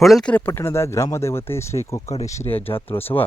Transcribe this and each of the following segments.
ಹೊಳಲ್ಕೆರೆ ಪಟ್ಟಣದ ಗ್ರಾಮ ದೇವತೆ ಶ್ರೀ ಕೊಕ್ಕಡೇಶ್ವರಿಯ ಜಾತ್ರೋತ್ಸವ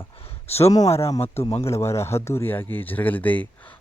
ಸೋಮವಾರ ಮತ್ತು ಮಂಗಳವಾರ ಅದ್ದೂರಿಯಾಗಿ ಜರುಗಲಿದೆ.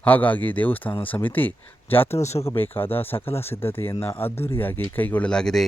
ಹಾಗಾಗಿ ದೇವಸ್ಥಾನ ಸಮಿತಿ ಜಾತ್ರೋತ್ಸವಕ್ಕೆ ಬೇಕಾದ ಸಕಲ ಸಿದ್ಧತೆಯನ್ನು ಅದ್ದೂರಿಯಾಗಿ ಕೈಗೊಳ್ಳಲಾಗಿದೆ.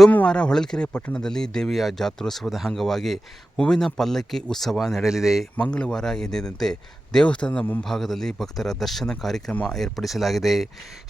ಸೋಮವಾರ ಹೊಳಲ್ಕೆರೆ ಪಟ್ಟಣದಲ್ಲಿ ದೇವಿಯ ಜಾತ್ರೋತ್ಸವದ ಅಂಗವಾಗಿ ಹೂವಿನ ಪಲ್ಲಕ್ಕಿ ಉತ್ಸವ ನಡೆಯಲಿದೆ. ಮಂಗಳವಾರ ಎಂದಿನಂತೆ ದೇವಸ್ಥಾನದ ಮುಂಭಾಗದಲ್ಲಿ ಭಕ್ತರ ದರ್ಶನ ಕಾರ್ಯಕ್ರಮ ಏರ್ಪಡಿಸಲಾಗಿದೆ.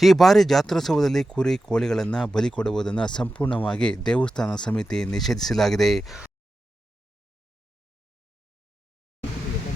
ಈ ಬಾರಿ ಜಾತ್ರೋತ್ಸವದಲ್ಲಿ ಕುರಿ ಕೋಳಿಗಳನ್ನು ಬಲಿ ಕೊಡುವುದನ್ನು ಸಂಪೂರ್ಣವಾಗಿ ದೇವಸ್ಥಾನ ಸಮಿತಿ ನಿಷೇಧಿಸಲಾಗಿದೆ.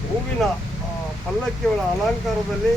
ಹೂವಿನ ಪಲ್ಲಕ್ಕಿಗಳ ಅಲಂಕಾರದಲ್ಲಿ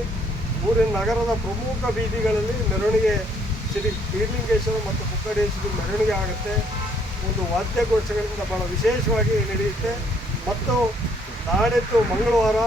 ಊರಿನ ನಗರದ ಪ್ರಮುಖ ಬೀದಿಗಳಲ್ಲಿ ಮೆರವಣಿಗೆ ಶ್ರೀ ಬೀರ್ಲಿಂಗೇಶ್ವರ ಮತ್ತು ಕುಕ್ಕಡೇಶ್ವರಿ ಮೆರವಣಿಗೆ ಆಗುತ್ತೆ. ಒಂದು ವಾದ್ಯಗೋಷ್ಠಗಳಿಂದ ಬಹಳ ವಿಶೇಷವಾಗಿ ನಡೆಯುತ್ತೆ. ಮತ್ತು ನಾಡಿದ್ದು ಮಂಗಳವಾರ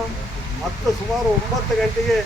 ಹತ್ತು ಸುಮಾರು ಒಂಬತ್ತು ಗಂಟೆಗೆ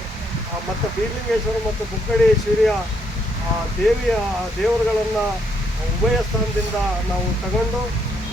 ಮತ್ತು ಬೀರ್ಲಿಂಗೇಶ್ವರ ಮತ್ತು ಕುಕ್ಕಡೇಶ್ವರಿಯ ದೇವಿಯ ದೇವರುಗಳನ್ನು ಉಭಯ ಸ್ಥಾನದಿಂದ ನಾವು ತಗೊಂಡು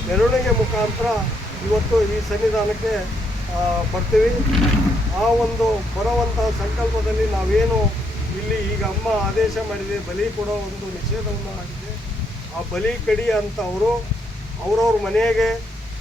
ಮೆರವಣಿಗೆ ಮುಖಾಂತರ ಇವತ್ತು ಈ ಸನ್ನಿಧಾನಕ್ಕೆ ಬರ್ತೀವಿ. ಆ ಒಂದು ಬರುವಂಥ ಸಂಕಲ್ಪದಲ್ಲಿ ನಾವೇನು ಇಲ್ಲಿ ಈಗ ಅಮ್ಮ ಆದೇಶ ಮಾಡಿದೆ, ಬಲಿ ಕೊಡೋ ಒಂದು ನಿಷೇಧವನ್ನು ಆಗಿದೆ ಆ ಬಲಿ ಕಡಿ ಅಂತ ಅವರು ಅವ್ರವ್ರ ಮನೆಗೆ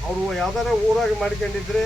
ಅವರು ಯಾವ್ದಾರ ಊರಾಗಿ ಮಾಡ್ಕೊಂಡಿದ್ರೆ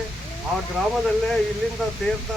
ಆ ಗ್ರಾಮದಲ್ಲೇ ಇಲ್ಲಿಂದ ತೀರ್ಥ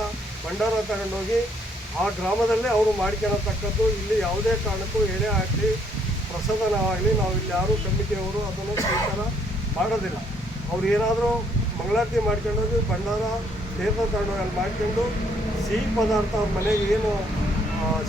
ಭಂಡಾರ ತಗೊಂಡೋಗಿ ಆ ಗ್ರಾಮದಲ್ಲೇ ಅವರು ಮಾಡ್ಕೊಳತಕ್ಕದ್ದು. ಇಲ್ಲಿ ಯಾವುದೇ ಕಾರಣಕ್ಕೂ ಏನೇ ಆಗಲಿ ಪ್ರಸಾದನವಾಗಲಿ ನಾವು ಇಲ್ಲಿ ಯಾರೂ ಕಮಿಟಿಯವರು ಅದನ್ನು ಸ್ವೀಕಾರ ಮಾಡೋದಿಲ್ಲ. ಅವ್ರು ಏನಾದರೂ ಮಂಗಳಾರತಿ ಮಾಡ್ಕೊಂಡೋಗಿ ಭಂಡಾರ, ತೀರ್ಥ ತಗೊಂಡೋಗಿ ಅಲ್ಲಿ ಮಾಡ್ಕೊಂಡು ಸಿಹಿ ಪದಾರ್ಥ ಅವ್ರ ಮನೆಗೆ ಏನು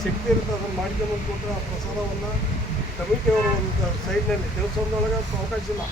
ಶಕ್ತಿ ಇರುತ್ತೆ ಅದನ್ನು ಮಾಡ್ಕೊಂಡು ಕೊಟ್ಟರೆ ಆ ಪ್ರಸಾದವನ್ನು ಕಮಿಟಿಯವರು ಒಂದು ಸೈಡ್ನಲ್ಲಿ ದೇವಸ್ಥಾನದೊಳಗೆ ಅವಕಾಶ ಇಲ್ಲ.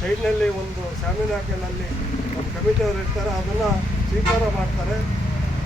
ಸೈಡ್ನಲ್ಲಿ ಒಂದು ಶಾಮಿನ ಒಂದು ನಮ್ಮ ಕಮಿಟಿಯವರು ಇರ್ತಾರೆ, ಅದನ್ನು ಸ್ವೀಕಾರ ಮಾಡ್ತಾರೆ.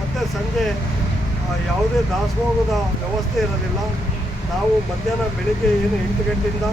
ಮತ್ತು ಸಂಜೆ ಯಾವುದೇ ದಾಸೋಹದ ವ್ಯವಸ್ಥೆ ಇರೋದಿಲ್ಲ. ನಾವು ಮಧ್ಯಾಹ್ನ ಬೆಳಿಗ್ಗೆ ಏನು ಎಂಟು ಗಂಟೆಯಿಂದ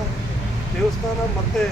ದೇವಸ್ಥಾನ ಮತ್ತು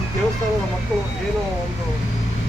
ಈ ದೇವಸ್ಥಾನದ ಮಕ್ಕಳು ಏನೋ ಒಂದು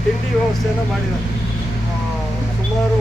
ತಿಂಡಿ ವ್ಯವಸ್ಥೆಯನ್ನು ಮಾಡಿದ್ದಾರೆ. ಸುಮಾರು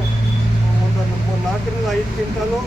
ಒಂದು ನಾಲ್ಕರಿಂದ ಐದು ಕ್ವಿಂಟಲು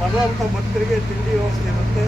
ಬರುವಂಥ ಭಕ್ತರಿಗೆ ತಿಂಡಿ ವ್ಯವಸ್ಥೆ ಇರುತ್ತೆ,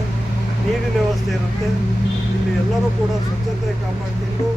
ನೀರಿನ ವ್ಯವಸ್ಥೆ ಇರುತ್ತೆ. ಇಲ್ಲಿ ಎಲ್ಲರೂ ಕೂಡ ಸ್ವಚ್ಛತೆ ಕಾಪಾಡಿಕೊಂಡು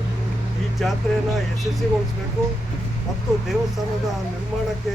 ಈ ಜಾತ್ರೆಯನ್ನು ಯಶಸ್ವಿಗೊಳಿಸಬೇಕು. ಮತ್ತು ದೇವಸ್ಥಾನದ ನಿರ್ಮಾಣಕ್ಕೆ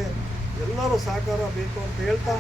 ಎಲ್ಲರೂ ಸಹಕಾರ ಬೇಕು ಅಂತ ಹೇಳ್ತಾ